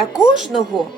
Для кожного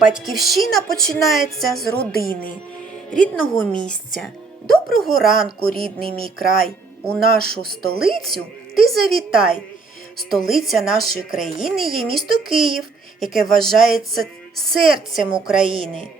батьківщина починається з родини, рідного місця. Доброго ранку, рідний мій край. У нашу столицю ти завітай. Столиця нашої країни є місто Київ, яке вважається серцем України.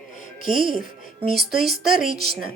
Київ місто історичне.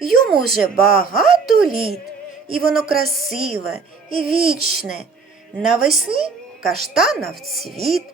Йому вже багато літ, і воно красиве і вічне. Навесні каштанов цвіт.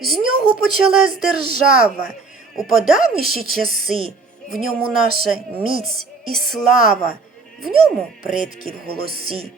З нього почалась держава. У подавніші часи в ньому наша міць і слава, в ньому предків голосі.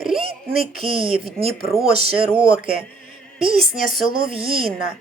Рідний Київ, Дніпро широке, пісня солов'їна,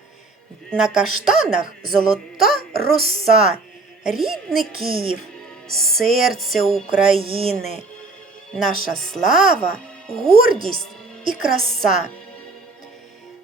на каштанах золота роса, рідний Київ, серце України, наша слава, гордість і краса.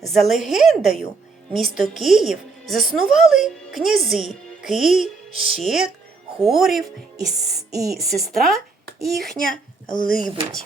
За легендою, місто Київ заснували князи Ки, Щек, Хорів і, і сестра їхня Либедь.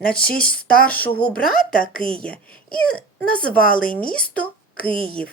На честь старшого брата Кия і назвали місто Київ.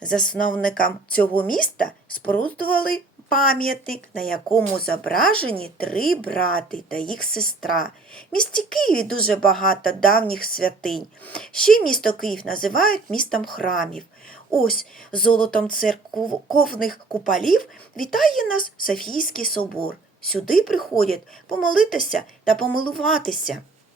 Засновникам цього міста спорудували пам'ятник, на якому зображені три брати та їх сестра. Місті Києві дуже багато давніх святинь. Ще місто Київ називають містом храмів. Ось золотом церковних куполів вітає нас Софійський собор. Сюди приходять помолитися та помилуватися.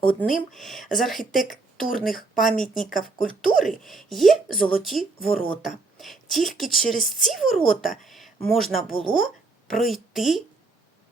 Одним з архітектурних пам'ятників культури є золоті ворота. Тільки через ці ворота можна було пройти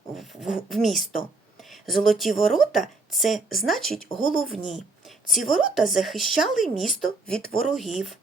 в- місто. Золоті ворота це значить головні. Ці ворота захищали місто від ворогів.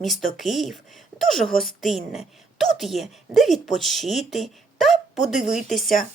Місто Київ дуже гостинне. Тут є де відпочити та подивитися.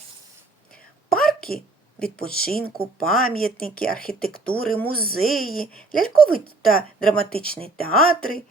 Парки відпочинку, пам'ятники, архітектури, музеї, лялькові та драматичні театри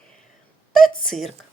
та цирк.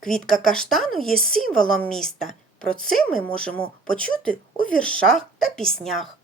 Квітка каштану є символом міста. Про це ми можемо почути у віршах та піснях.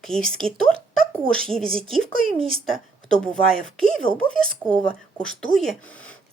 Київський торт також є візитівкою міста. Хто буває в Києві, обов'язково куштує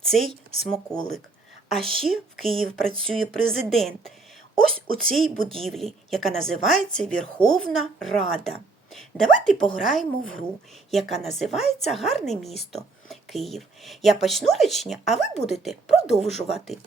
цей смаколик. А ще в Києві працює президент. Ось у цій будівлі, яка називається Верховна Рада. Давайте пограємо в гру, яка називається Гарне місто Київ. Я почну речення, а ви будете продовжувати.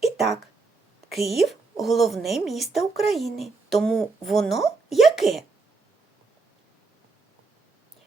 І так, Київ головне місто України. Тому воно яке?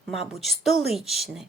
Мабуть, столичне.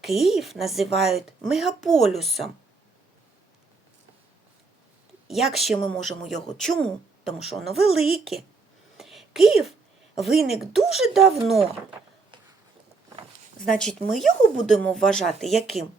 Київ називають мегаполюсом. Як ще ми можемо його? Чому? Тому що воно велике. Київ виник дуже давно. Значить, ми його будемо вважати яким?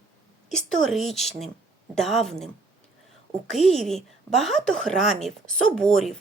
Історичним, давним. У Києві багато храмів, соборів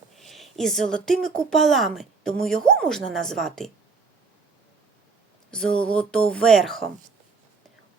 із золотими куполами, тому його можна назвати Золотоверхом.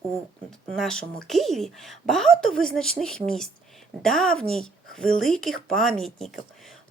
У нашому Києві багато визначних місць, давніх, великих пам'ятників.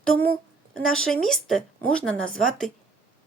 Тому наше місто можна назвати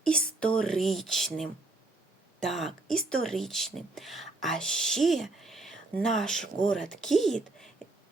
історичним. Так, історичним. А ще наш город Київ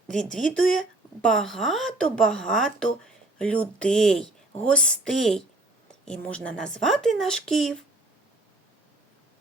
відвідує багато-багато людей, гостей. І можна назвати наш Київ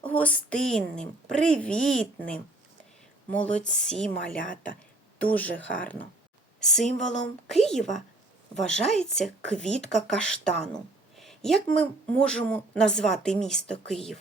гостинним, привітним. Молодці малята, дуже гарно. Символом Києва вважається квітка каштану. Як ми можемо назвати місто Київ?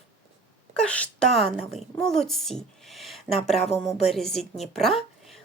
Каштановий, молодці. На правому березі Дніпра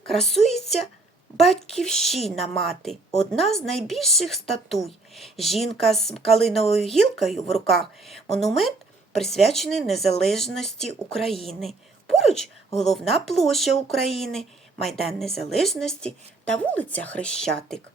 красується батьківщина мати, одна з найбільших статуй. Жінка з калиновою гілкою в руках монумент присвячений незалежності України. Поруч головна площа України, Майдан Незалежності та вулиця Хрещатик.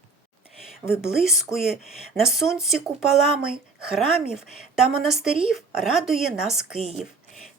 Виблискує на сонці куполами храмів та монастирів радує нас Київ.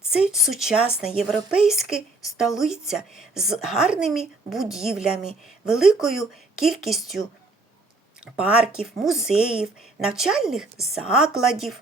Це сучасна європейська столиця з гарними будівлями, великою кількістю парків, музеїв, навчальних закладів.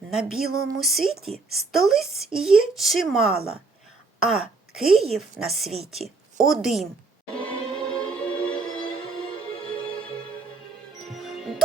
На білому світі столиць є чимало, а Київ на світі один.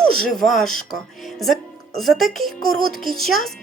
Дуже важко за, за такий короткий час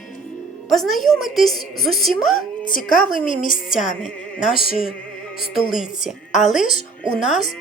познайомитись з усіма цікавими місцями нашої столиці. Але ж у нас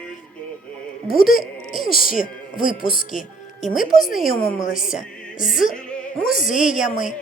буде інші випуски, і ми познайомимося з музеями.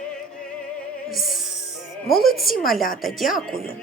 Молодці малята, дякую.